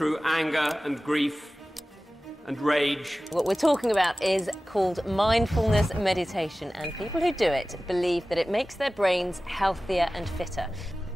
Through anger and grief and rage. What we're talking about is called mindfulness meditation, and people who do it believe that it makes their brains healthier and fitter.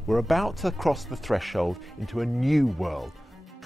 We're about to cross the threshold into a new world.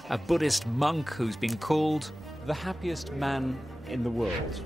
A Buddhist monk who's been called the happiest man in the world.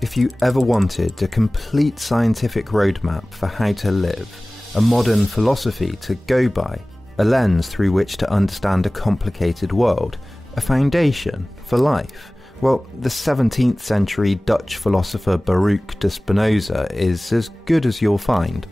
If you ever wanted a complete scientific roadmap for how to live, a modern philosophy to go by, a lens through which to understand a complicated world, a foundation for life, well, the 17th century Dutch philosopher Baruch de Spinoza is as good as you'll find.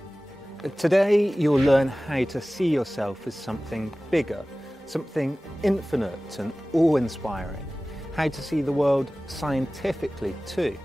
Today, you'll learn how to see yourself as something bigger, something infinite and awe inspiring, how to see the world scientifically too,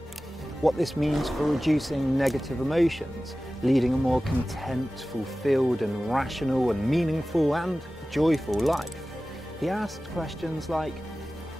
what this means for reducing negative emotions, leading a more content, fulfilled, and rational, and meaningful and joyful life. He asked questions like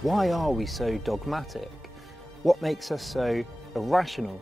why are we so dogmatic? What makes us so irrational?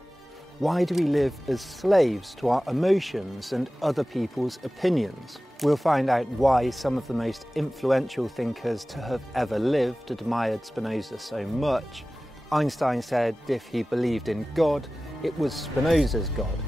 Why do we live as slaves to our emotions and other people's opinions? We'll find out why some of the most influential thinkers to have ever lived admired Spinoza so much. Einstein said if he believed in God, it was Spinoza's God.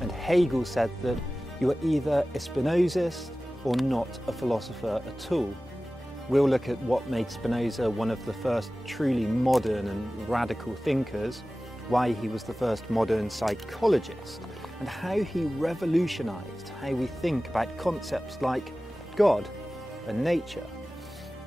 And Hegel said that you are either a Spinozist or not a philosopher at all. We'll look at what made Spinoza one of the first truly modern and radical thinkers, why he was the first modern psychologist, and how he revolutionized how we think about concepts like God and nature.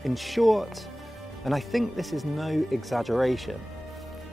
In short, and I think this is no exaggeration,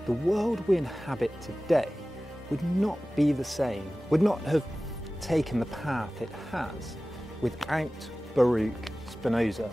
the world we inhabit today would not be the same, would not have taken the path it has without Baruch Spinoza.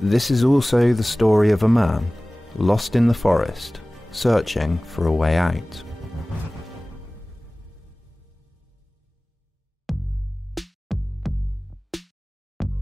This is also the story of a man lost in the forest, searching for a way out.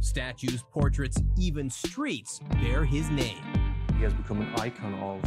Statues, portraits, even streets bear his name. He has become an icon of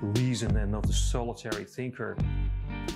reason and of the solitary thinker.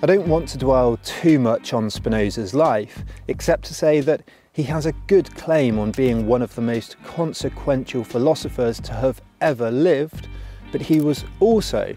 I don't want to dwell too much on Spinoza's life, except to say that he has a good claim on being one of the most consequential philosophers to have ever lived, but he was also,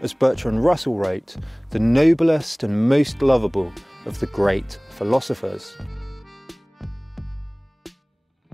as Bertrand Russell wrote, the noblest and most lovable of the great philosophers.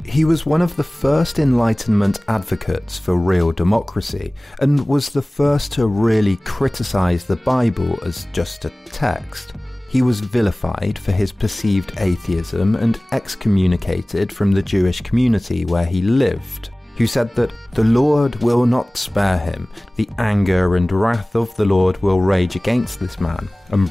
He was one of the first Enlightenment advocates for real democracy, and was the first to really criticise the Bible as just a text. He was vilified for his perceived atheism and excommunicated from the Jewish community where he lived, who said that the Lord will not spare him, the anger and wrath of the Lord will rage against this man, and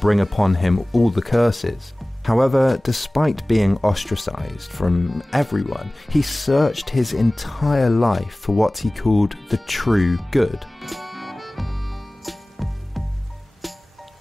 bring upon him all the curses. However, despite being ostracized from everyone, he searched his entire life for what he called the true good.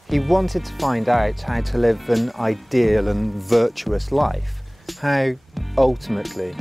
He wanted to find out how to live an ideal and virtuous life, how ultimately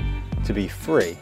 to be free.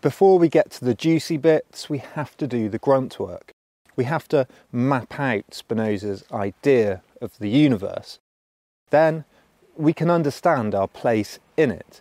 Before we get to the juicy bits, we have to do the grunt work. We have to map out Spinoza's idea of the universe. Then we can understand our place in it.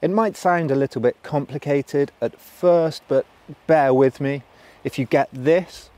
It might sound a little bit complicated at first, but bear with me. If you get this,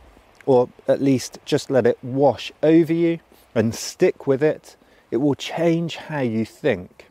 or at least just let it wash over you and stick with it, it will change how you think.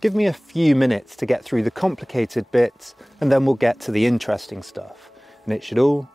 Give me a few minutes to get through the complicated bits and then we'll get to the interesting stuff. And it should all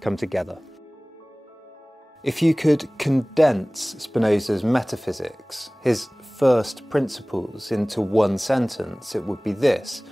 come together. If you could condense Spinoza's metaphysics, his first principles, into one sentence, it would be this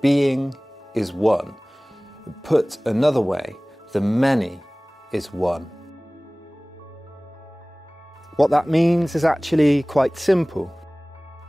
Being is one. Put another way, the many is one. What that means is actually quite simple.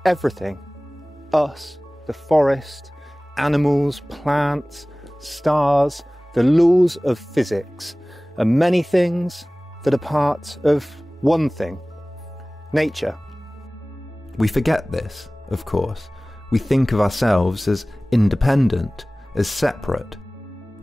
Everything us, the forest, animals, plants, stars, the laws of physics, and many things that are part of one thing nature. We forget this, of course. We think of ourselves as independent, as separate.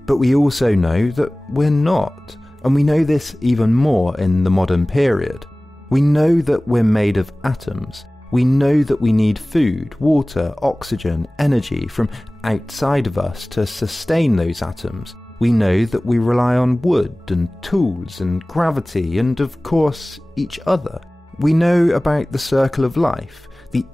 But we also know that we're not, and we know this even more in the modern period. We know that we're made of atoms, we know that we need food, water, oxygen, energy from outside of us to sustain those atoms. We know that we rely on wood and tools and gravity and, of course, each other. We know about the circle of life, the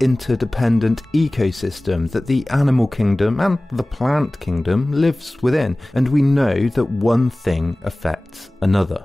interdependent ecosystem that the animal kingdom and the plant kingdom lives within, and we know that one thing affects another.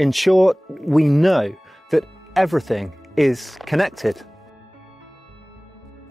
In short, we know that everything is connected.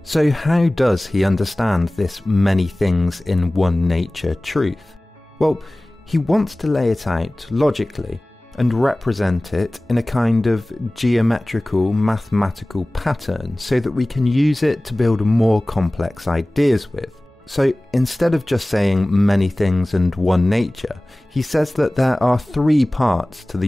So, how does he understand this many things in one nature truth? Well, he wants to lay it out logically and represent it in a kind of geometrical mathematical pattern so that we can use it to build more complex ideas with. So instead of just saying many things and one nature, he says that there are three parts to the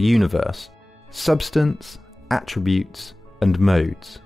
universe substance, attributes, and modes.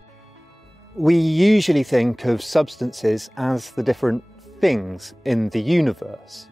We usually think of substances as the different things in the universe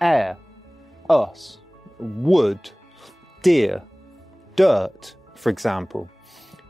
air, us, wood, deer, dirt, for example.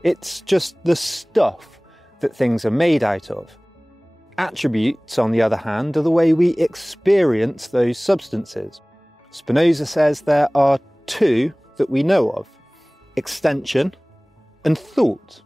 It's just the stuff that things are made out of. Attributes, on the other hand, are the way we experience those substances. Spinoza says there are two that we know of extension and thought.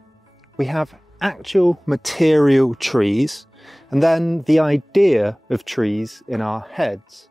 We have actual material trees and then the idea of trees in our heads.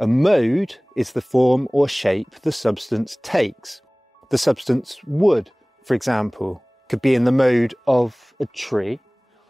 A mode is the form or shape the substance takes. The substance wood, for example, could be in the mode of a tree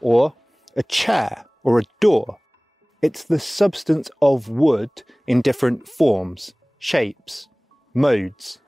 or a chair or a door. It's the substance of wood in different forms, shapes, modes.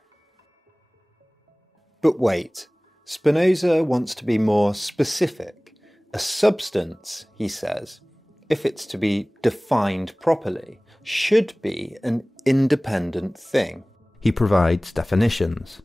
But wait, Spinoza wants to be more specific. A substance, he says, if it's to be defined properly, should be an independent thing. He provides definitions.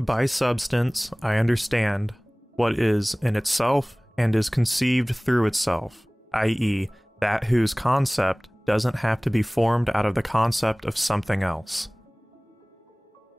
By substance, I understand what is in itself and is conceived through itself, i.e., that whose concept doesn't have to be formed out of the concept of something else.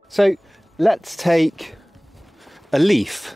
So let's take a leaf.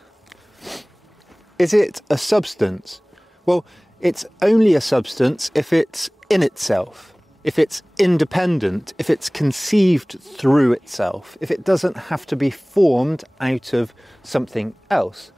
Is it a substance? Well, it's only a substance if it's in itself, if it's independent, if it's conceived through itself, if it doesn't have to be formed out of something else.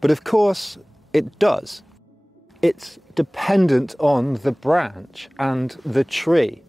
But of course, it does. It's dependent on the branch and the tree.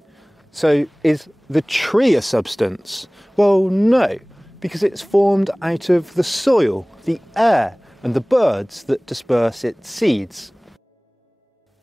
So, is the tree a substance? Well, no because it's formed out of the soil, the air, and the birds that disperse its seeds.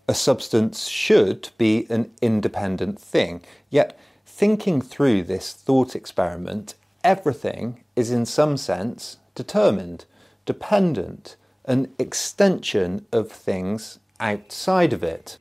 A substance should be an independent thing, yet, thinking through this thought experiment, everything is in some sense determined, dependent, an extension of things outside of it.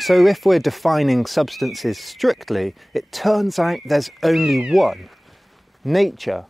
So, if we're defining substances strictly, it turns out there's only one nature.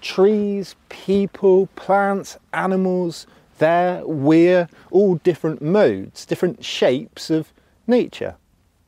Trees, people, plants, animals, there, we're all different modes, different shapes of nature,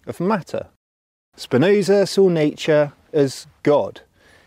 of matter. Spinoza saw nature as God.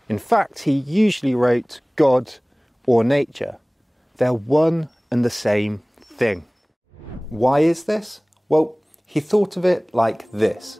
In fact, he usually wrote God or nature. They're one and the same thing. Why is this? Well, he thought of it like this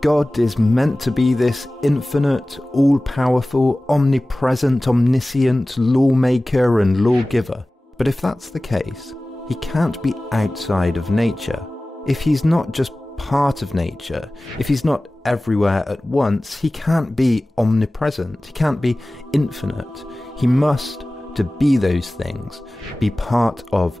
God is meant to be this infinite, all powerful, omnipresent, omniscient lawmaker and lawgiver. But if that's the case, he can't be outside of nature. If he's not just part of nature, if he's not everywhere at once, he can't be omnipresent, he can't be infinite. He must, to be those things, be part of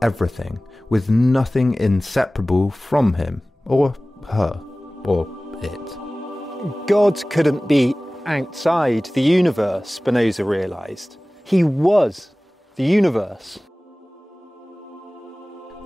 everything, with nothing inseparable from him, or her, or it. God couldn't be outside the universe, Spinoza realised. He was the universe.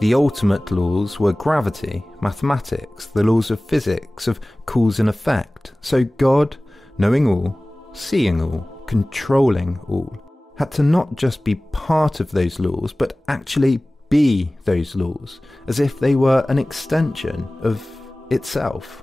The ultimate laws were gravity, mathematics, the laws of physics, of cause and effect. So God, knowing all, seeing all, controlling all, had to not just be part of those laws, but actually be those laws, as if they were an extension of itself.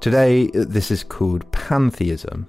Today, this is called pantheism.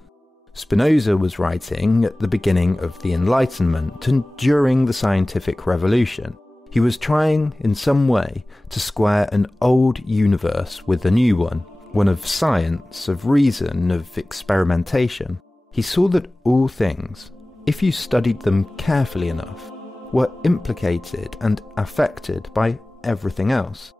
Spinoza was writing at the beginning of the Enlightenment and during the scientific revolution. He was trying, in some way, to square an old universe with a new one, one of science, of reason, of experimentation. He saw that all things, if you studied them carefully enough, were implicated and affected by everything else.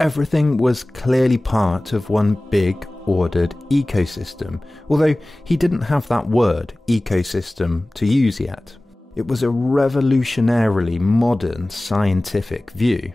Everything was clearly part of one big, ordered ecosystem, although he didn't have that word, ecosystem, to use yet. It was a revolutionarily modern scientific view.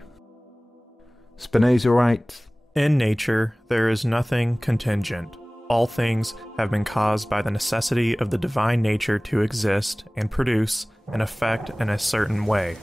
Spinoza writes In nature, there is nothing contingent. All things have been caused by the necessity of the divine nature to exist and produce an effect in a certain way.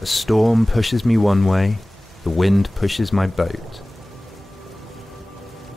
A storm pushes me one way, the wind pushes my boat.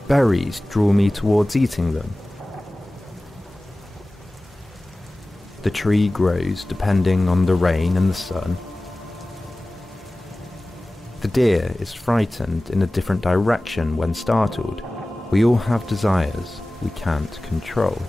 Berries draw me towards eating them. The tree grows depending on the rain and the sun. The deer is frightened in a different direction when startled. We all have desires we can't control.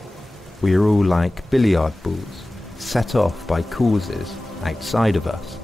We are all like billiard balls, set off by causes outside of us.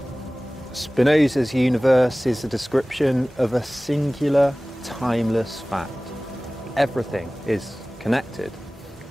Spinoza's universe is a description of a singular, timeless fact. Everything is connected.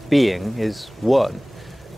Being is one.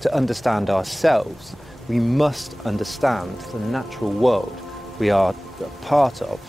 To understand ourselves, we must understand the natural world we are a part of.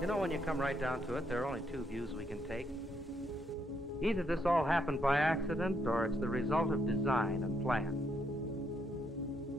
You know, when you come right down to it, there are only two views we can take. Either this all happened by accident or it's the result of design and plan.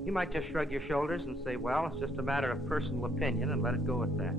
You might just shrug your shoulders and say, well, it's just a matter of personal opinion and let it go at that.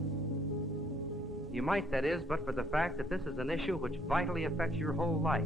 You might, that is, but for the fact that this is an issue which vitally affects your whole life.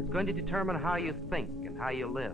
It's going to determine how you think and how you live.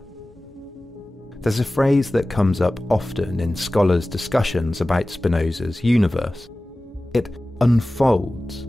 There's a phrase that comes up often in scholars' discussions about Spinoza's universe. It unfolds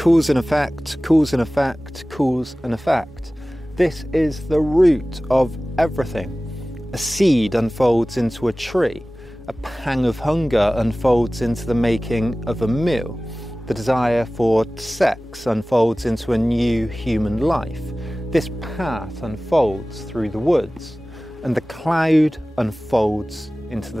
cause and effect, cause and effect, cause and effect. This is the root of everything. A seed unfolds into a tree. A pang of hunger unfolds into the making of a meal. The desire for sex unfolds into a new human life. This path unfolds through the woods, and the cloud unfolds into the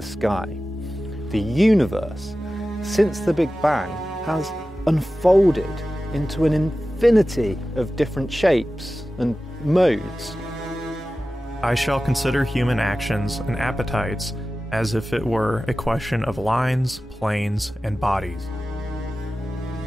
sky. The universe, since the Big Bang, has unfolded into an infinity of different shapes and modes. I shall consider human actions and appetites as if it were a question of lines, planes, and bodies.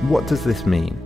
What does this mean?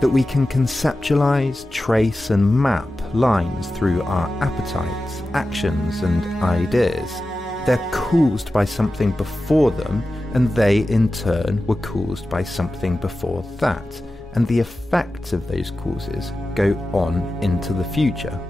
That we can conceptualize, trace, and map lines through our appetites, actions, and ideas. They're caused by something before them and they in turn were caused by something before that, and the effects of those causes go on into the future.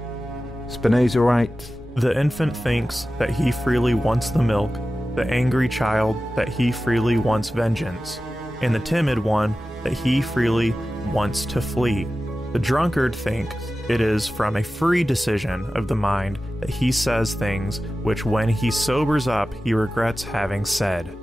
Spinoza writes The infant thinks that he freely wants the milk, the angry child that he freely wants vengeance, and the timid one that he freely wants to flee. The drunkard thinks it is from a free decision of the mind that he says things which, when he sobers up, he regrets having said.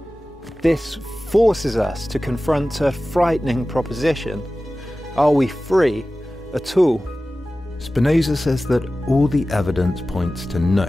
This forces us to confront a frightening proposition. Are we free at all? Spinoza says that all the evidence points to no.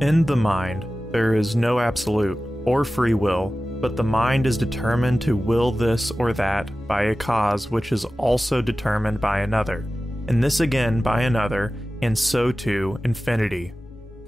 In the mind, there is no absolute or free will, but the mind is determined to will this or that by a cause which is also determined by another, and this again by another, and so to infinity.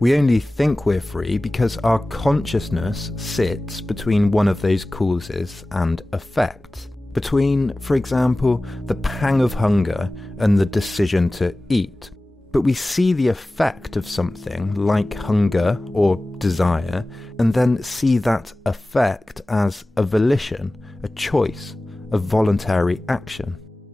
We only think we're free because our consciousness sits between one of those causes and effects. Between, for example, the pang of hunger and the decision to eat. But we see the effect of something like hunger or desire and then see that effect as a volition, a choice, a voluntary action.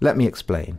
Let me explain.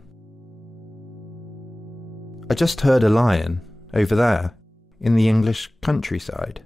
I just heard a lion over there in the English countryside.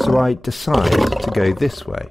So I decide to go this way.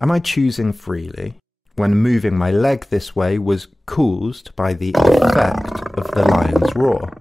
Am I choosing freely when moving my leg this way was caused by the effect of the lion's roar?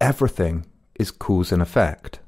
Everything is cause and effect.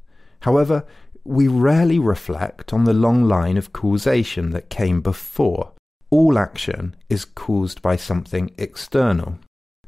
However, we rarely reflect on the long line of causation that came before. All action is caused by something external.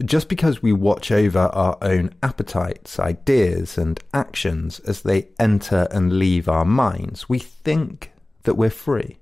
Just because we watch over our own appetites, ideas, and actions as they enter and leave our minds, we think that we're free.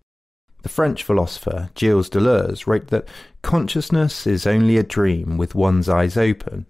The French philosopher Gilles Deleuze wrote that consciousness is only a dream with one's eyes open.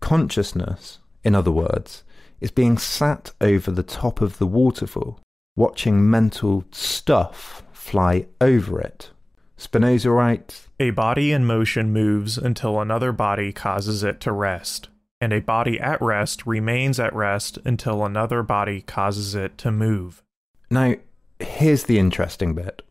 Consciousness, in other words, is being sat over the top of the waterfall, watching mental stuff fly over it. Spinoza writes A body in motion moves until another body causes it to rest, and a body at rest remains at rest until another body causes it to move. Now, here's the interesting bit.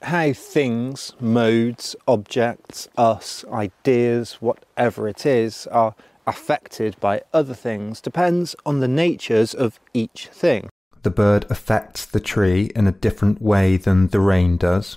How things, modes, objects, us, ideas, whatever it is, are affected by other things depends on the natures of each thing. The bird affects the tree in a different way than the rain does.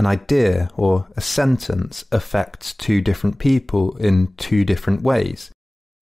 An idea or a sentence affects two different people in two different ways.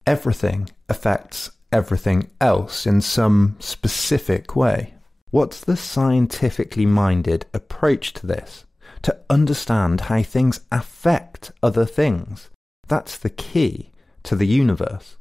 Everything affects everything else in some specific way. What's the scientifically minded approach to this? To understand how things affect other things. That's the key to the universe.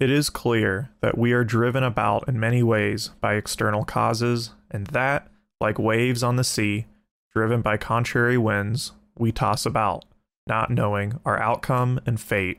It is clear that we are driven about in many ways by external causes, and that, like waves on the sea, driven by contrary winds, we toss about, not knowing our outcome and fate.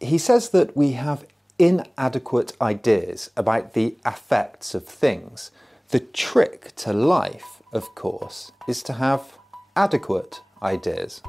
He says that we have inadequate ideas about the effects of things. The trick to life, of course, is to have adequate ideas.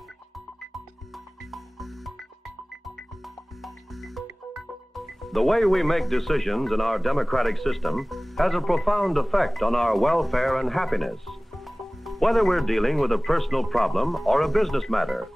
The way we make decisions in our democratic system has a profound effect on our welfare and happiness. Whether we're dealing with a personal problem or a business matter,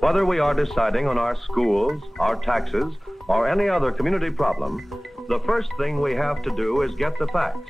whether we are deciding on our schools, our taxes, or any other community problem, the first thing we have to do is get the facts.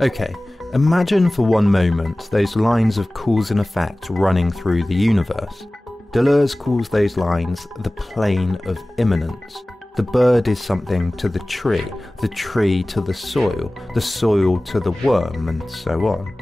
Okay, imagine for one moment those lines of cause and effect running through the universe. Deleuze calls those lines the plane of immanence. The bird is something to the tree, the tree to the soil, the soil to the worm, and so on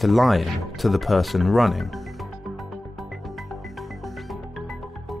the lion to the person running.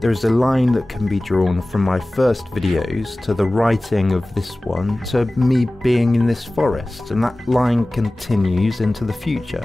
There is a line that can be drawn from my first videos to the writing of this one to me being in this forest, and that line continues into the future.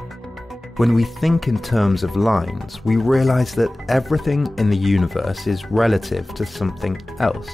When we think in terms of lines, we realize that everything in the universe is relative to something else.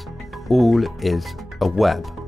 All is a web.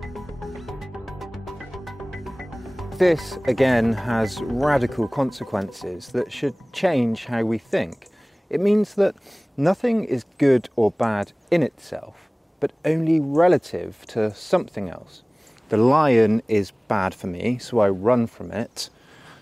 This, again, has radical consequences that should change how we think. It means that nothing is good or bad in itself, but only relative to something else. The lion is bad for me, so I run from it.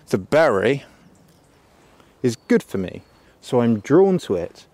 The berry is good for me, so I'm drawn to it.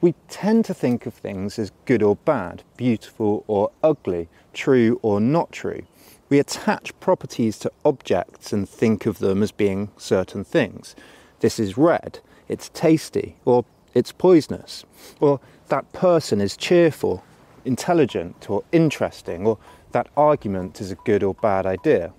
We tend to think of things as good or bad, beautiful or ugly, true or not true. We attach properties to objects and think of them as being certain things. This is red, it's tasty, or it's poisonous, or that person is cheerful, intelligent, or interesting, or that argument is a good or bad idea.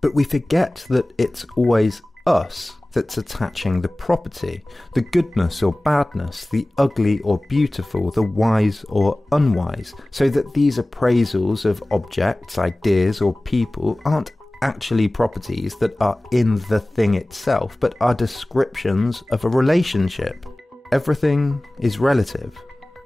But we forget that it's always us that's attaching the property, the goodness or badness, the ugly or beautiful, the wise or unwise, so that these appraisals of objects, ideas, or people aren't actually properties that are in the thing itself, but are descriptions of a relationship. Everything is relative,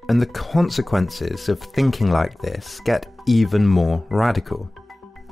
and the consequences of thinking like this get even more radical.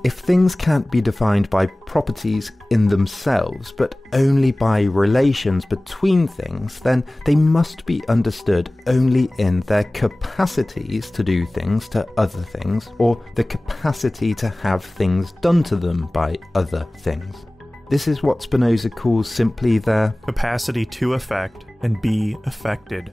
If things can't be defined by properties in themselves, but only by relations between things, then they must be understood only in their capacities to do things to other things, or the capacity to have things done to them by other things. This is what Spinoza calls simply their capacity to affect and be affected.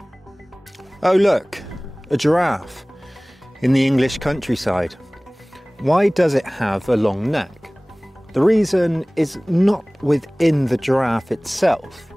Oh, look, a giraffe in the English countryside. Why does it have a long neck? The reason is not within the giraffe itself,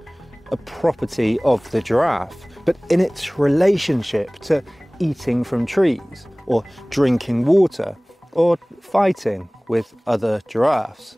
a property of the giraffe, but in its relationship to eating from trees, or drinking water, or fighting with other giraffes.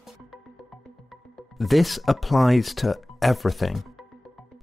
This applies to everything.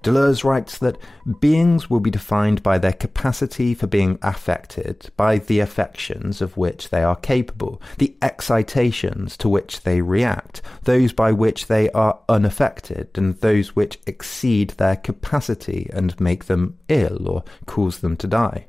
Deleuze writes that beings will be defined by their capacity for being affected by the affections of which they are capable, the excitations to which they react, those by which they are unaffected, and those which exceed their capacity and make them ill or cause them to die.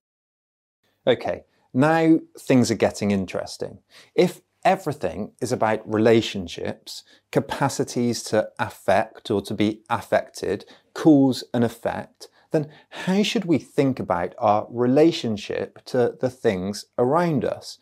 Okay, now things are getting interesting. If everything is about relationships, capacities to affect or to be affected, cause and effect, then how should we think about our relationship to the things around us?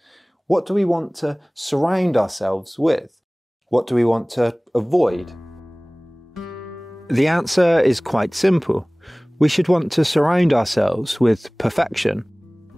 What do we want to surround ourselves with? What do we want to avoid? The answer is quite simple. We should want to surround ourselves with perfection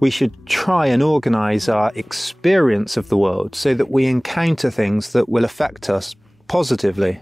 we should try and organise our experience of the world so that we encounter things that will affect us positively.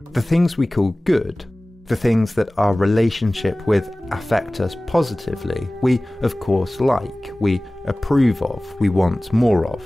The things we call good, the things that our relationship with affect us positively, we of course like, we approve of, we want more of.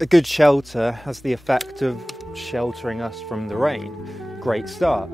A good shelter has the effect of sheltering us from the rain. Great start.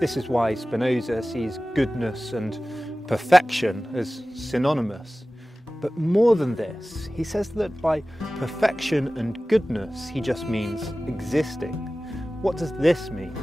This is why Spinoza sees goodness and perfection as synonymous. But more than this, he says that by perfection and goodness, he just means existing. What does this mean?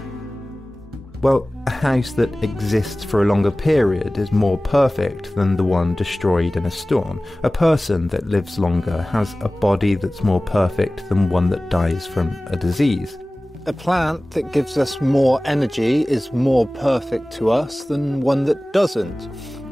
Well, a house that exists for a longer period is more perfect than the one destroyed in a storm. A person that lives longer has a body that's more perfect than one that dies from a disease a plant that gives us more energy is more perfect to us than one that doesn't.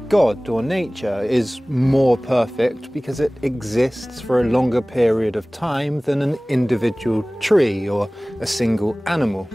God or nature is more perfect because it exists for a longer period of time than an individual tree or a single animal.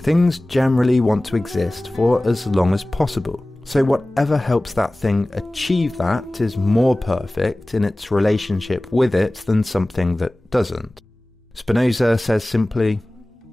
Things generally want to exist for as long as possible. So, whatever helps that thing achieve that is more perfect in its relationship with it than something that doesn't. Spinoza says simply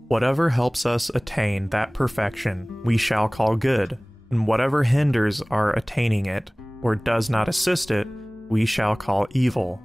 Whatever helps us attain that perfection, we shall call good, and whatever hinders our attaining it, or does not assist it, we shall call evil.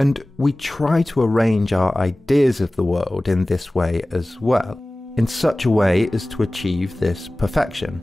And we try to arrange our ideas of the world in this way as well, in such a way as to achieve this perfection.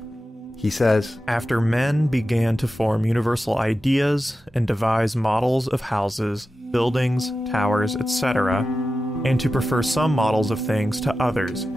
He says, After men began to form universal ideas and devise models of houses, buildings, towers, etc., and to prefer some models of things to others.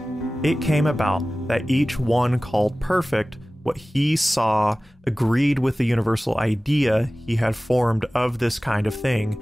It came about that each one called perfect what he saw agreed with the universal idea he had formed of this kind of thing.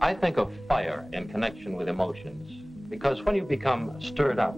I think of fire in connection with emotions because when you become stirred up,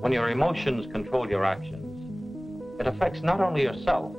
when your emotions control your actions, It affects not only yourself,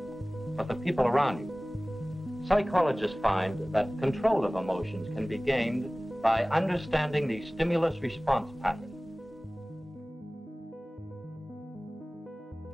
but the people around you. Psychologists find that control of emotions can be gained by understanding the stimulus response pattern.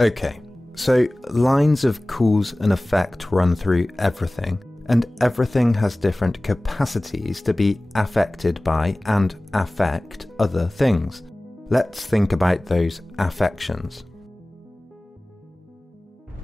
Okay, so lines of cause and effect run through everything, and everything has different capacities to be affected by and affect other things. Let's think about those affections.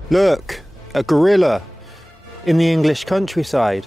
Look, a gorilla in the English countryside.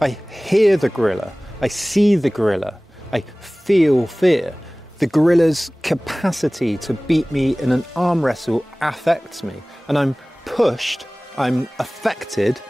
I hear the gorilla, I see the gorilla, I feel fear. The gorilla's capacity to beat me in an arm wrestle affects me, and I'm pushed, I'm affected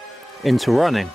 into running.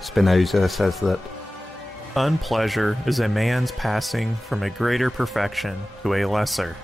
Spinoza says that unpleasure is a man's passing from a greater perfection to a lesser.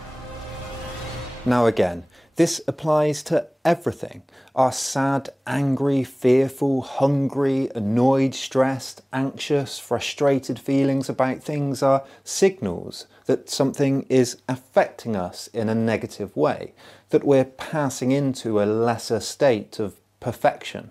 Now, again, this applies to everything. Our sad, angry, fearful, hungry, annoyed, stressed, anxious, frustrated feelings about things are signals that something is affecting us in a negative way, that we're passing into a lesser state of perfection.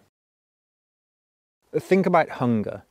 Think about hunger.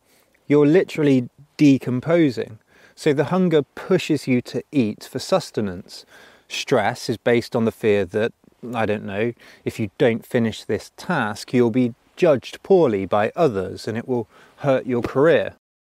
You're literally decomposing. So the hunger pushes you to eat for sustenance. Stress is based on the fear that I don't know, if you don't finish this task, you'll be judged poorly by others and it will hurt your career.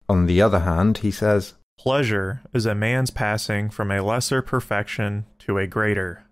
On the other hand, he says, Pleasure is a man's passing from a lesser perfection to a greater.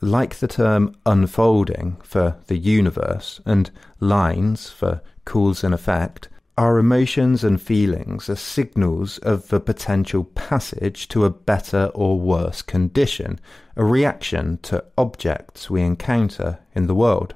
Like the term unfolding for the universe and lines for cause and effect, our emotions and feelings are signals of the potential passage to a better or worse condition, a reaction to objects we encounter in the world.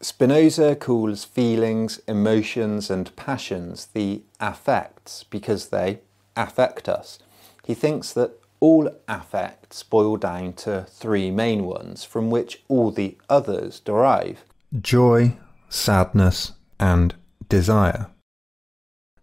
Spinoza calls feelings, emotions, and passions the affects because they affect us. He thinks that all affects boil down to three main ones from which all the others derive joy, sadness, and desire.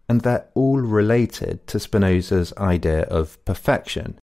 And they're all related to Spinoza's idea of perfection.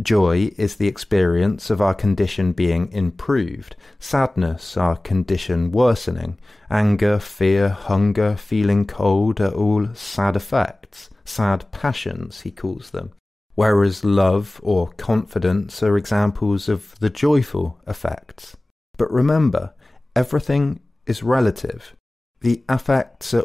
Joy is the experience of our condition being improved, sadness, our condition worsening, anger, fear, hunger, feeling cold are all sad affects, sad passions, he calls them. Whereas love or confidence are examples of the joyful affects. But remember, everything is relative the affects are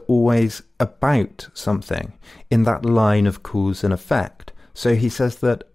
always about something in that line of cause and effect. So he says that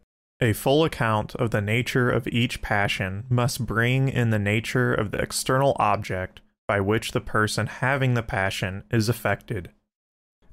a full account of the nature of each passion must bring in the nature of the external object by which the person having the passion is affected.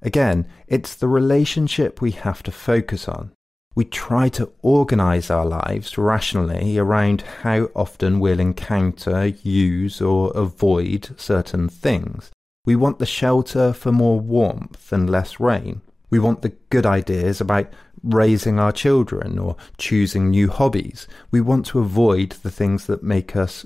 Again, it's the relationship we have to focus on. We try to organize our lives rationally around how often we'll encounter, use, or avoid certain things. We want the shelter for more warmth and less rain. We want the good ideas about raising our children or choosing new hobbies. We want to avoid the things that make us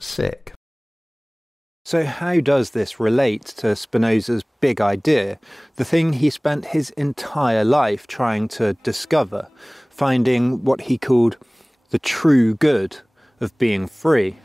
sick. So, how does this relate to Spinoza's big idea, the thing he spent his entire life trying to discover, finding what he called the true good of being free?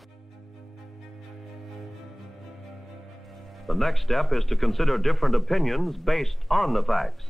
The next step is to consider different opinions based on the facts.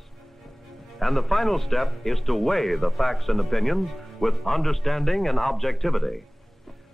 And the final step is to weigh the facts and opinions with understanding and objectivity.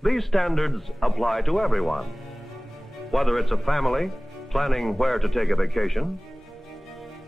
These standards apply to everyone. Whether it's a family planning where to take a vacation,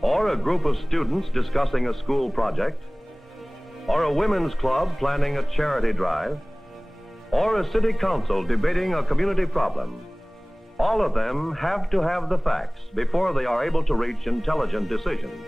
or a group of students discussing a school project, or a women's club planning a charity drive, or a city council debating a community problem. All of them have to have the facts before they are able to reach intelligent decisions.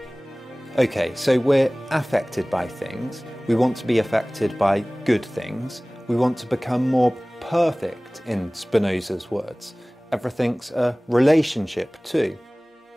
Okay, so we're affected by things. We want to be affected by good things. We want to become more perfect, in Spinoza's words. Everything's a relationship, too.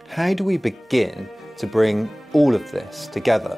How do we begin to bring all of this together?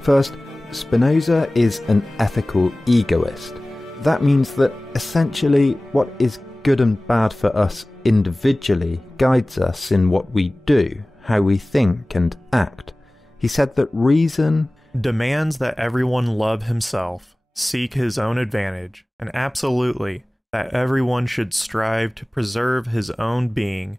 First, Spinoza is an ethical egoist. That means that essentially what is good and bad for us individually guides us in what we do, how we think and act. He said that reason demands that everyone love himself, seek his own advantage, and absolutely that everyone should strive to preserve his own being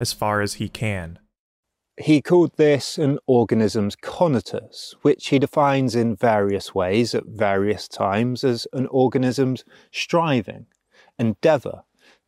as far as he can. He called this an organism's conatus, which he defines in various ways at various times as an organism's striving, endeavour,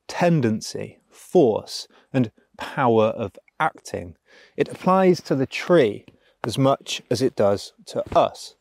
tendency, force, and power of acting. It applies to the tree as much as it does to us.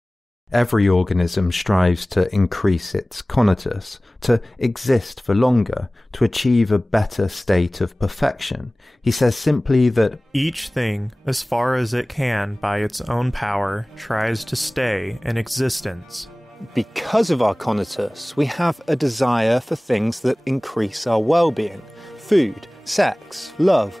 Every organism strives to increase its conatus, to exist for longer, to achieve a better state of perfection. He says simply that each thing, as far as it can by its own power, tries to stay in existence. Because of our conatus, we have a desire for things that increase our well being food, sex, love,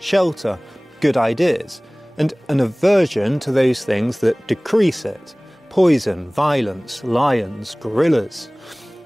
shelter, good ideas, and an aversion to those things that decrease it poison, violence, lions, gorillas.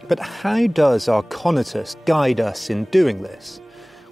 But how does our conatus guide us in doing this?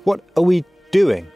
What are we doing?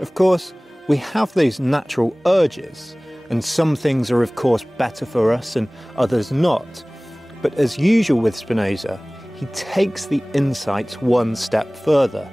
Of course, we have those natural urges, and some things are, of course, better for us and others not. But as usual with Spinoza, he takes the insights one step further.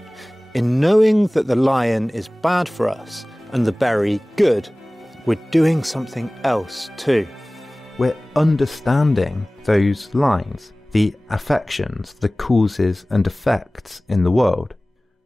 In knowing that the lion is bad for us and the berry good, we're doing something else too we're understanding those lines, the affections, the causes and effects in the world.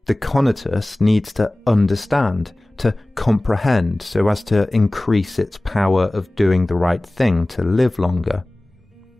The conatus needs to understand, to comprehend, so as to increase its power of doing the right thing to live longer.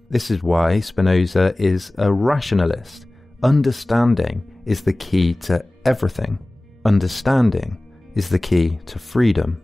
This is why Spinoza is a rationalist. Understanding is the key to everything. Understanding is the key to freedom.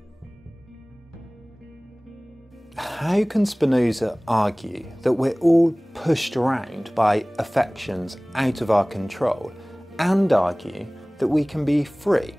How can Spinoza argue that we're all pushed around by affections out of our control and argue that we can be free?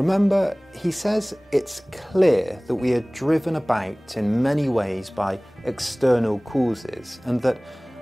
Remember, he says it's clear that we are driven about in many ways by external causes and that,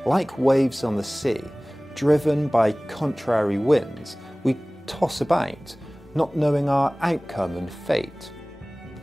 like waves on the sea, driven by contrary winds, we toss about, not knowing our outcome and fate.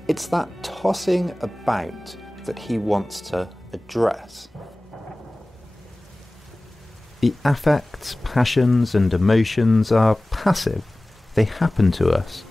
It's that tossing about that he wants to address. The affects, passions, and emotions are passive. They happen to us,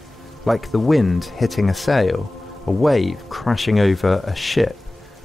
like the wind hitting a sail, a wave crashing over a ship.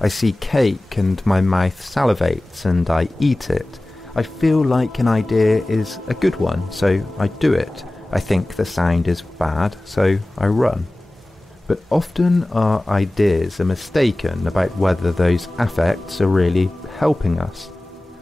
I see cake and my mouth salivates and I eat it. I feel like an idea is a good one, so I do it. I think the sound is bad, so I run but often our ideas are mistaken about whether those affects are really helping us.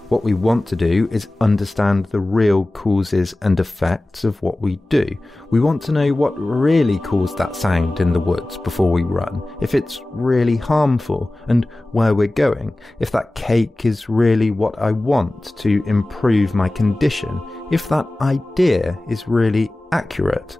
What we want to do is understand the real causes and effects of what we do. We want to know what really caused that sound in the woods before we run, if it's really harmful, and where we're going, if that cake is really what I want to improve my condition, if that idea is really accurate.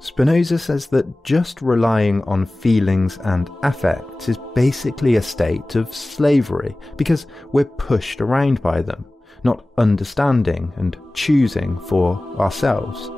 Spinoza says that just relying on feelings and affects is basically a state of slavery because we're pushed around by them, not understanding and choosing for ourselves.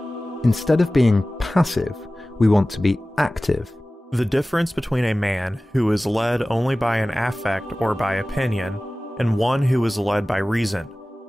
Instead of being passive, we want to be active. The difference between a man who is led only by an affect or by opinion and one who is led by reason.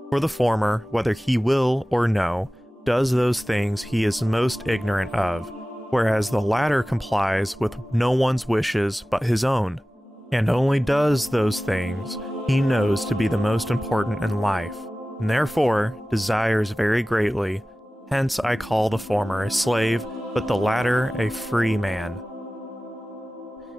For the former, whether he will or no, does those things he is most ignorant of, whereas the latter complies with no one's wishes but his own, and only does those things he knows to be the most important in life, and therefore desires very greatly. Hence, I call the former a slave, but the latter a free man.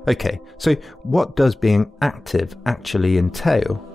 Okay, so what does being active actually entail?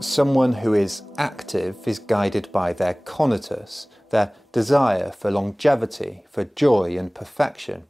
Someone who is active is guided by their conatus, their desire for longevity, for joy and perfection,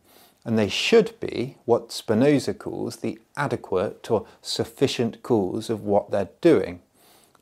and they should be what Spinoza calls the adequate or sufficient cause of what they're doing.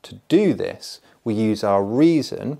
To do this, we use our reason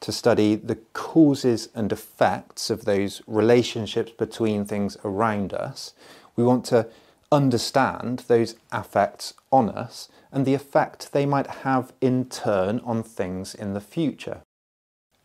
to study the causes and effects of those relationships between things around us. We want to understand those affects on us and the effect they might have in turn on things in the future.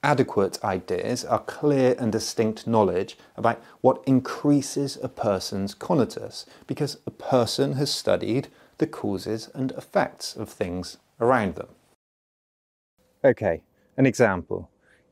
Adequate ideas are clear and distinct knowledge about what increases a person's conatus, because a person has studied the causes and effects of things around them. Okay, an example.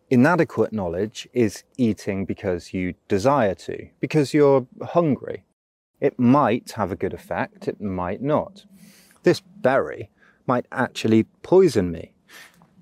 Inadequate knowledge is eating because you desire to, because you're hungry. It might have a good effect, it might not. This berry might actually poison me.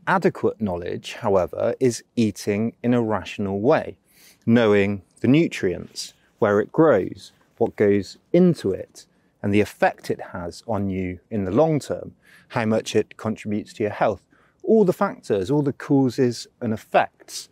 Adequate knowledge, however, is eating in a rational way, knowing the nutrients, where it grows, what goes into it, and the effect it has on you in the long term, how much it contributes to your health, all the factors, all the causes and effects.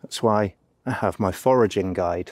That's why I have my foraging guide.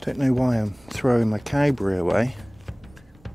Don't know why I'm throwing my cowberry away.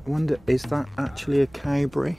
I wonder, is that actually a cowberry?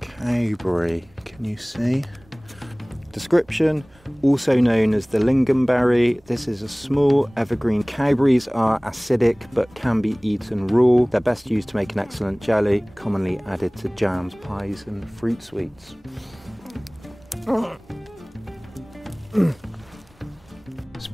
Cowberry, can you see? Description also known as the lingonberry. This is a small evergreen. Cowberries are acidic but can be eaten raw. They're best used to make an excellent jelly, commonly added to jams, pies, and fruit sweets.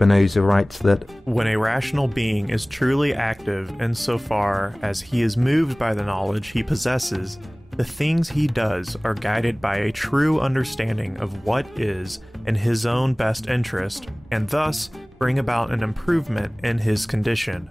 Spinoza writes that when a rational being is truly active insofar as he is moved by the knowledge he possesses, the things he does are guided by a true understanding of what is in his own best interest, and thus bring about an improvement in his condition.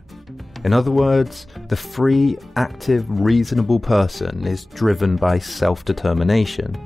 In other words, the free, active, reasonable person is driven by self determination.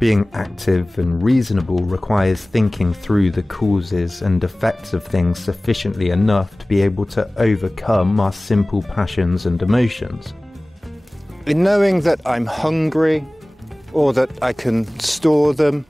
Being active and reasonable requires thinking through the causes and effects of things sufficiently enough to be able to overcome our simple passions and emotions. In knowing that I'm hungry, or that I can store them,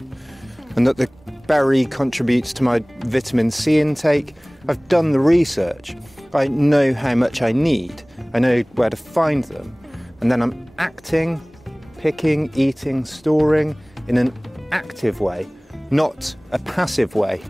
and that the berry contributes to my vitamin C intake, I've done the research. I know how much I need, I know where to find them, and then I'm acting, picking, eating, storing in an active way, not a passive way.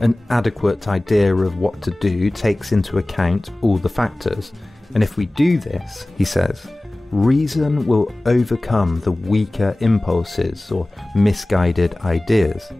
An adequate idea of what to do takes into account all the factors, and if we do this, he says, reason will overcome the weaker impulses or misguided ideas.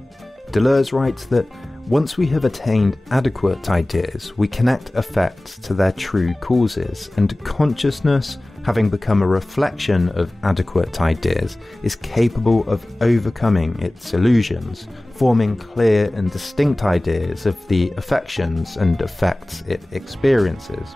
Deleuze writes that once we have attained adequate ideas, we connect effects to their true causes, and consciousness, having become a reflection of adequate ideas, is capable of overcoming its illusions, forming clear and distinct ideas of the affections and effects it experiences.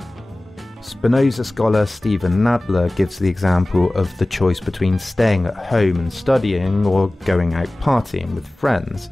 Spinoza scholar Steven Nadler gives the example of the choice between staying at home and studying or going out partying with friends.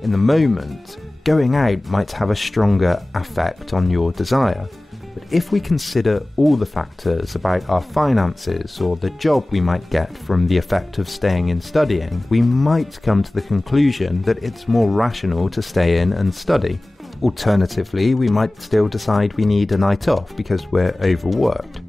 In the moment, going out might have a stronger effect on your desire. But if we consider all the factors about our finances or the job we might get from the effect of staying in studying, we might come to the conclusion that it's more rational to stay in and study. Alternatively, we might still decide we need a night off because we're overworked.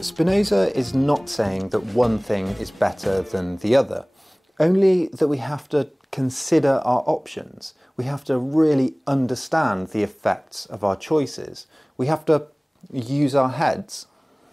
Spinoza is not saying that one thing is better than the other, only that we have to consider our options. We have to really understand the effects of our choices. We have to use our heads.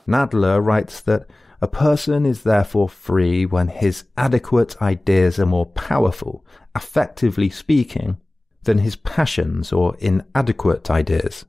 Nadler writes that a person is therefore free when his adequate ideas are more powerful, effectively speaking, than his passions or inadequate ideas.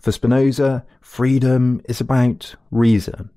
For Spinoza, freedom is about reason,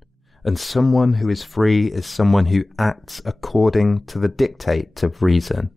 and someone who is free is someone who acts according to the dictate of reason.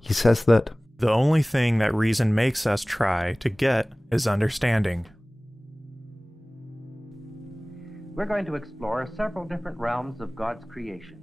He says that the only thing that reason makes us try to get is understanding. We're going to explore several different realms of God's creation.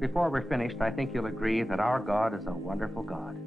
Before we're finished, I think you'll agree that our God is a wonderful God.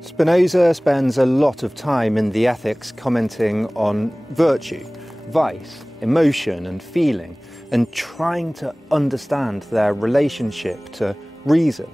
Spinoza spends a lot of time in the Ethics commenting on virtue, vice, emotion, and feeling, and trying to understand their relationship to reason.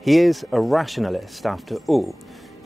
He is a rationalist after all.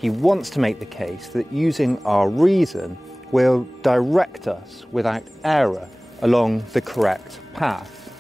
He wants to make the case that using our reason will direct us without error along the correct path.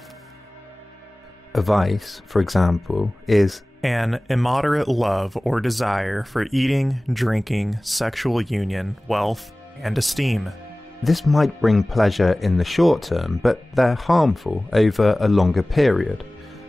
A vice, for example, is an immoderate love or desire for eating, drinking, sexual union, wealth, and esteem. This might bring pleasure in the short term, but they're harmful over a longer period.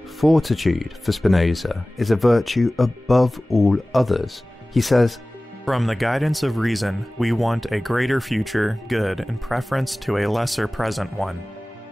Fortitude, for Spinoza, is a virtue above all others. He says, From the guidance of reason, we want a greater future good in preference to a lesser present one,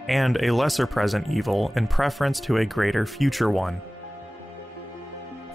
and a lesser present evil in preference to a greater future one.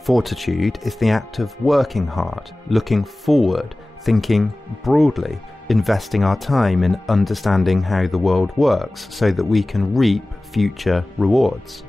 Fortitude is the act of working hard, looking forward, thinking broadly, investing our time in understanding how the world works so that we can reap future rewards.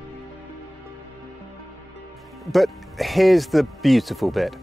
But here's the beautiful bit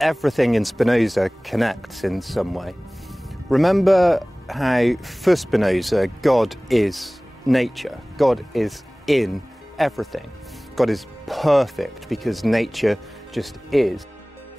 everything in Spinoza connects in some way. Remember how, for Spinoza, God is nature, God is in everything. God is perfect because nature just is.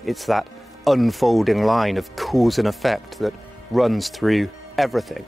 It's that unfolding line of cause and effect that runs through everything.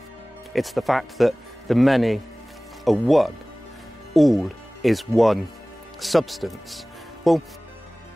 It's the fact that the many are one, all is one substance. Well,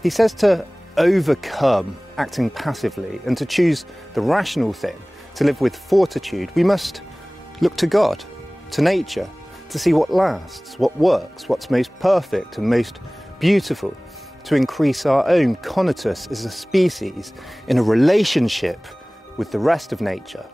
he says to overcome acting passively and to choose the rational thing, to live with fortitude, we must look to God, to nature, to see what lasts, what works, what's most perfect and most beautiful, to increase our own conatus as a species in a relationship with the rest of nature.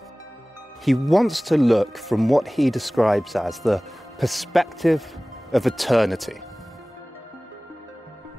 He wants to look from what he describes as the perspective of eternity.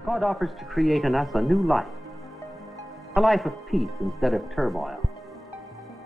God offers to create in us a new life, a life of peace instead of turmoil,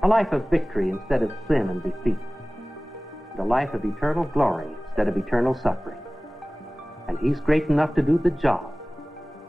a life of victory instead of sin and defeat, a life of eternal glory instead of eternal suffering. And He's great enough to do the job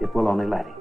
if we'll only let Him.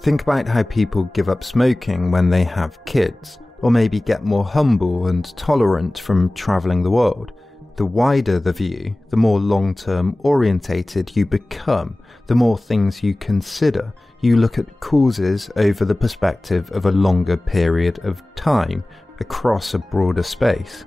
Think about how people give up smoking when they have kids, or maybe get more humble and tolerant from travelling the world. The wider the view, the more long term orientated you become, the more things you consider. You look at causes over the perspective of a longer period of time, across a broader space.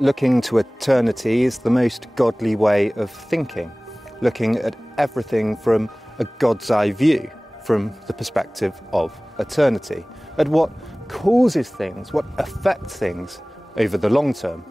Looking to eternity is the most godly way of thinking, looking at everything from a God's eye view from the perspective of eternity, at what causes things, what affects things over the long term.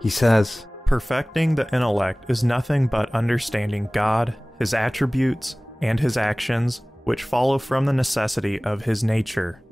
He says, Perfecting the intellect is nothing but understanding God, His attributes, and His actions, which follow from the necessity of His nature.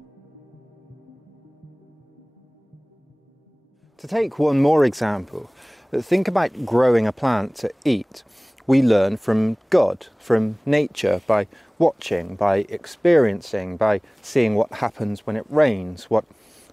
To take one more example, think about growing a plant to eat we learn from God, from nature, by watching, by experiencing, by seeing what happens when it rains, what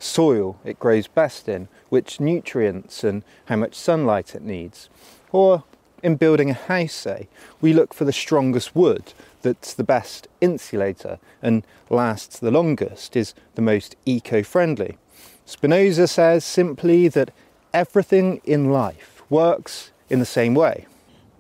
soil it grows best in, which nutrients and how much sunlight it needs. Or in building a house, say, we look for the strongest wood that's the best insulator and lasts the longest, is the most eco friendly. Spinoza says simply that everything in life works in the same way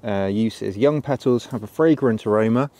uh, uses. Young petals have a fragrant aroma,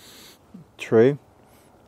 true,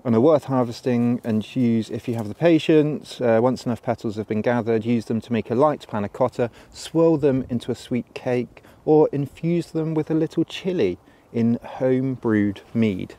and are worth harvesting and use if you have the patience. Uh, once enough petals have been gathered, use them to make a light panna cotta, swirl them into a sweet cake, or infuse them with a little chili in home brewed mead.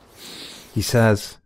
He says,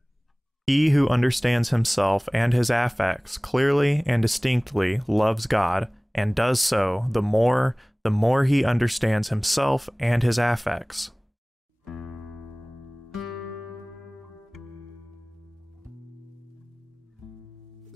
He who understands himself and his affects clearly and distinctly loves God, and does so the more the more he understands himself and his affects.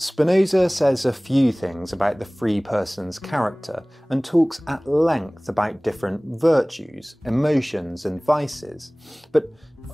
Spinoza says a few things about the free person's character and talks at length about different virtues, emotions, and vices. But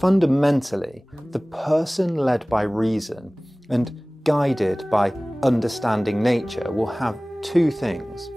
fundamentally, the person led by reason and guided by understanding nature will have two things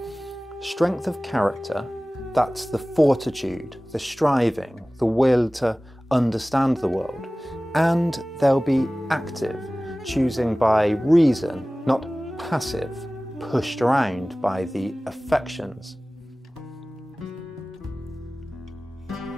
Strength of character, that's the fortitude, the striving, the will to understand the world. And they'll be active, choosing by reason, not passive, pushed around by the affections.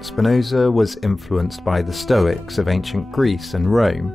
Spinoza was influenced by the Stoics of ancient Greece and Rome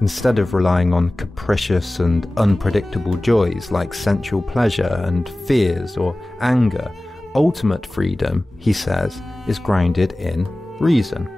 instead of relying on capricious and unpredictable joys like sensual pleasure and fears or anger, ultimate freedom, he says, is grounded in reason.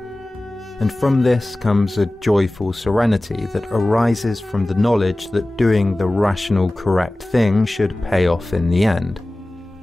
And from this comes a joyful serenity that arises from the knowledge that doing the rational, correct thing should pay off in the end.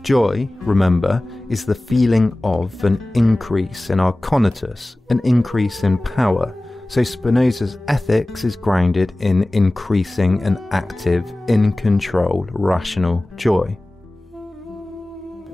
Joy, remember, is the feeling of an increase in our conatus, an increase in power. So Spinoza's ethics is grounded in increasing an active, in control, rational joy.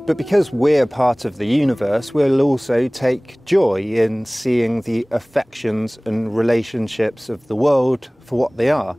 But because we're part of the universe, we'll also take joy in seeing the affections and relationships of the world for what they are,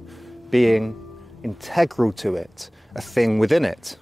being integral to it, a thing within it.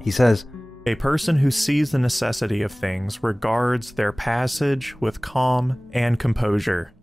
He says, A person who sees the necessity of things regards their passage with calm and composure.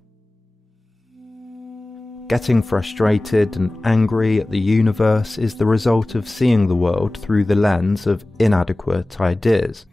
Getting frustrated and angry at the universe is the result of seeing the world through the lens of inadequate ideas.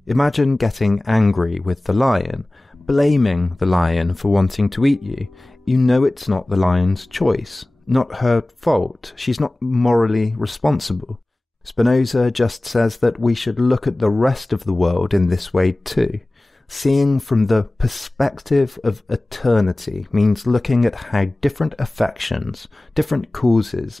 Imagine getting angry with the lion, blaming the lion for wanting to eat you. You know it's not the lion's choice, not her fault. She's not morally responsible. Spinoza just says that we should look at the rest of the world in this way too. Seeing from the perspective of eternity means looking at how different affections, different causes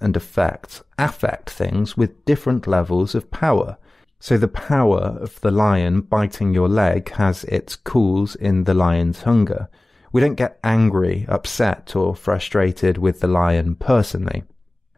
and effects affect things with different levels of power. So the power of the lion biting your leg has its cause in the lion's hunger. We don't get angry, upset, or frustrated with the lion personally.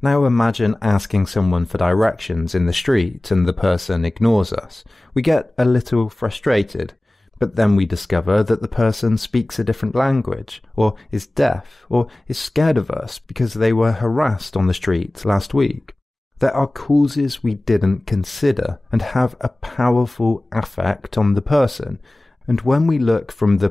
Now imagine asking someone for directions in the street and the person ignores us. We get a little frustrated, but then we discover that the person speaks a different language, or is deaf, or is scared of us because they were harassed on the street last week. There are causes we didn't consider and have a powerful effect on the person. And when we look from the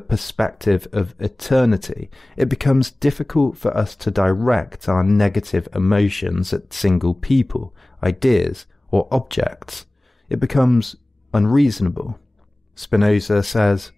perspective of eternity, it becomes difficult for us to direct our negative emotions at single people, ideas, or objects. It becomes unreasonable. Spinoza says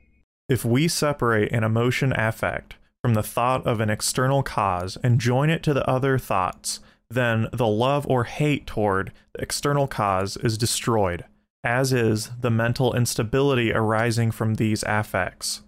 If we separate an emotion affect from the thought of an external cause and join it to the other thoughts, then the love or hate toward the external cause is destroyed, as is the mental instability arising from these affects.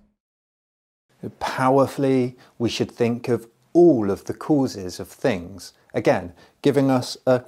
Powerfully, we should think of all of the causes of things, again, giving us a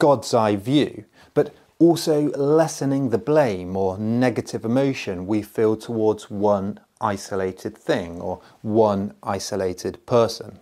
God's eye view, but also lessening the blame or negative emotion we feel towards one isolated thing or one isolated person.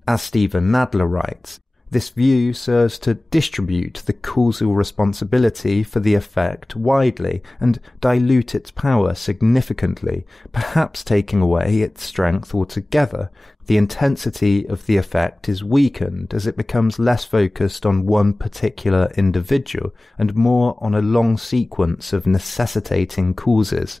As Steven Nadler writes, this view serves to distribute the causal responsibility for the effect widely and dilute its power significantly, perhaps taking away its strength altogether. The intensity of the effect is weakened as it becomes less focused on one particular individual and more on a long sequence of necessitating causes.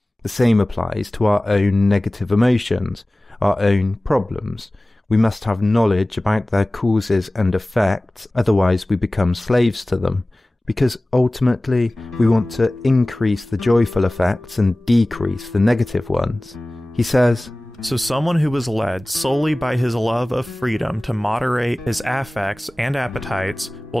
The same applies to our own negative emotions, our own problems. We must have knowledge about their causes and effects, otherwise, we become slaves to them. Because ultimately, we want to increase the joyful effects and decrease the negative ones. He says, So, someone who was led solely by his love of freedom to moderate his affects and appetites will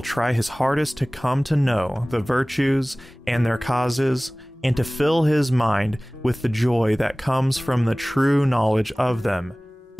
try his hardest to come to know the virtues and their causes, and to fill his mind with the joy that comes from the true knowledge of them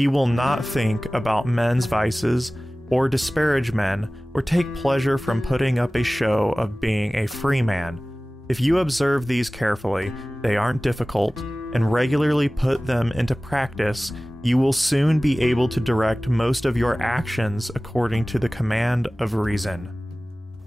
he will not think about men's vices, or disparage men, or take pleasure from putting up a show of being a free man. If you observe these carefully, they aren't difficult, and regularly put them into practice, you will soon be able to direct most of your actions according to the command of reason.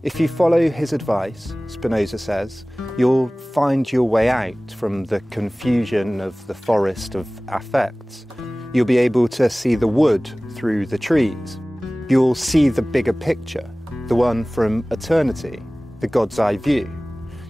If you follow his advice, Spinoza says, you'll find your way out from the confusion of the forest of affects You'll be able to see the wood through the trees. You'll see the bigger picture, the one from eternity, the God's eye view.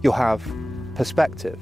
You'll have perspective.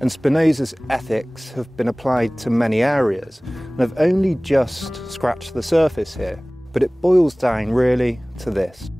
And Spinoza's ethics have been applied to many areas and have only just scratched the surface here. But it boils down really to this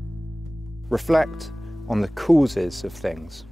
reflect on the causes of things.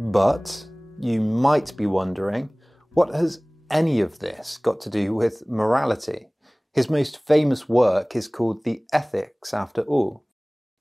But you might be wondering what has any of this got to do with morality? His most famous work is called The Ethics, after all.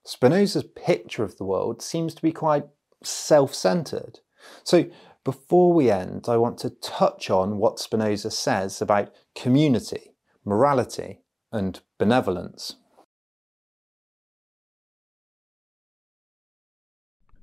Spinoza's picture of the world seems to be quite self centered. So, before we end, I want to touch on what Spinoza says about community, morality, and benevolence.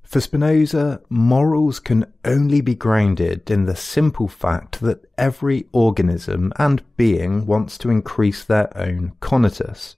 For Spinoza, morals can only be grounded in the simple fact that every organism and being wants to increase their own conatus.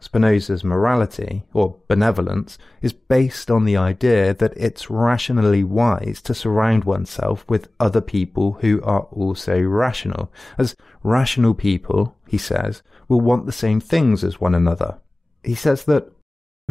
Spinoza's morality, or benevolence, is based on the idea that it's rationally wise to surround oneself with other people who are also rational, as rational people, he says, will want the same things as one another. He says that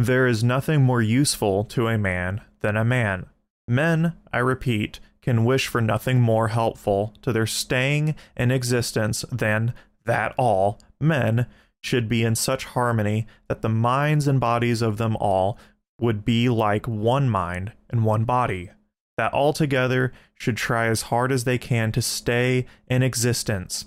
there is nothing more useful to a man than a man. Men, I repeat, can wish for nothing more helpful to their staying in existence than that all men should be in such harmony that the minds and bodies of them all would be like one mind and one body, that all together should try as hard as they can to stay in existence,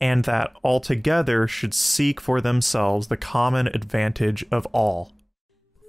and that all together should seek for themselves the common advantage of all.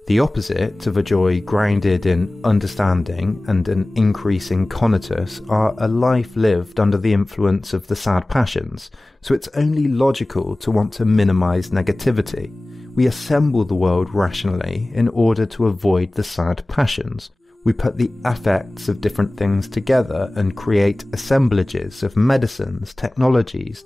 The opposite of a joy grounded in understanding and an increasing conatus are a life lived under the influence of the sad passions, so it's only logical to want to minimize negativity. We assemble the world rationally in order to avoid the sad passions, we put the affects of different things together and create assemblages of medicines, technologies,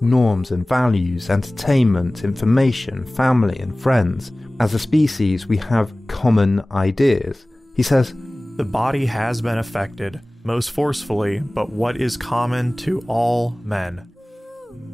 norms and values, entertainment, information, family and friends. As a species, we have common ideas. He says, The body has been affected, most forcefully, but what is common to all men?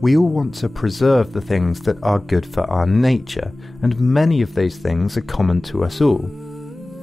We all want to preserve the things that are good for our nature, and many of those things are common to us all.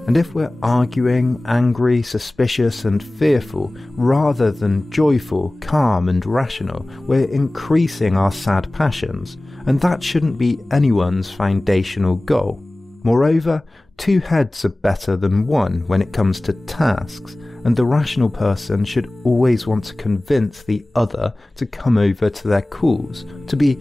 And if we're arguing, angry, suspicious, and fearful, rather than joyful, calm, and rational, we're increasing our sad passions, and that shouldn't be anyone's foundational goal. Moreover, two heads are better than one when it comes to tasks, and the rational person should always want to convince the other to come over to their cause, to be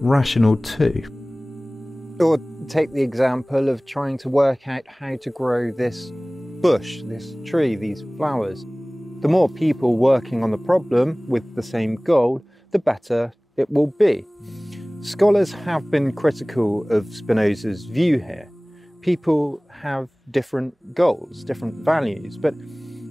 rational too. Or take the example of trying to work out how to grow this bush, this tree, these flowers. The more people working on the problem with the same goal, the better it will be. Scholars have been critical of Spinoza's view here. People have different goals, different values, but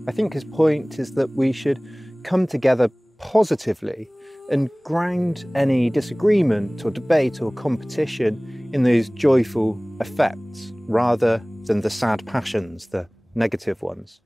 I think his point is that we should come together positively and ground any disagreement or debate or competition in those joyful effects rather than the sad passions, the negative ones.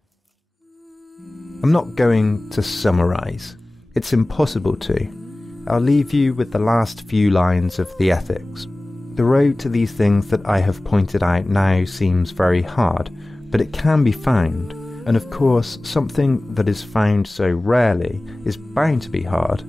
I'm not going to summarise. It's impossible to. I'll leave you with the last few lines of the ethics. The road to these things that I have pointed out now seems very hard, but it can be found, and of course, something that is found so rarely is bound to be hard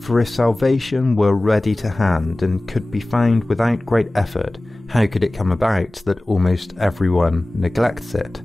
for if salvation were ready to hand and could be found without great effort, how could it come about that almost everyone neglects it?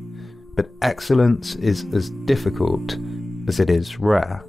But excellence is as difficult as it is rare.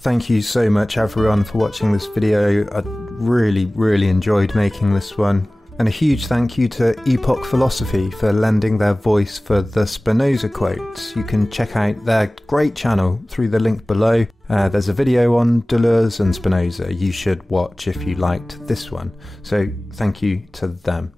Thank you so much everyone for watching this video. I really, really enjoyed making this one. And a huge thank you to Epoch Philosophy for lending their voice for the Spinoza quotes. You can check out their great channel through the link below. Uh, there's a video on Deleuze and Spinoza you should watch if you liked this one. So thank you to them.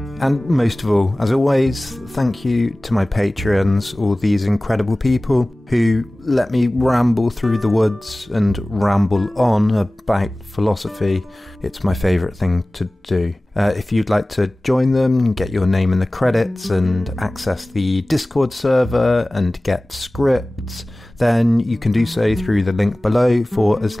And most of all, as always, thank you to my patrons, all these incredible people who let me ramble through the woods and ramble on about philosophy. It's my favourite thing to do. Uh, if you'd like to join them, get your name in the credits and access the Discord server and get scripts, then you can do so through the link below for as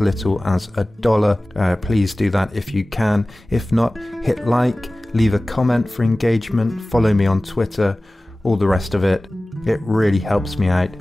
little as a dollar. Uh, please do that if you can. If not, hit like leave a comment for engagement, follow me on Twitter, all the rest of it. It really helps me out,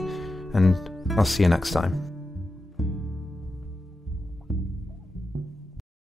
and I'll see you next time.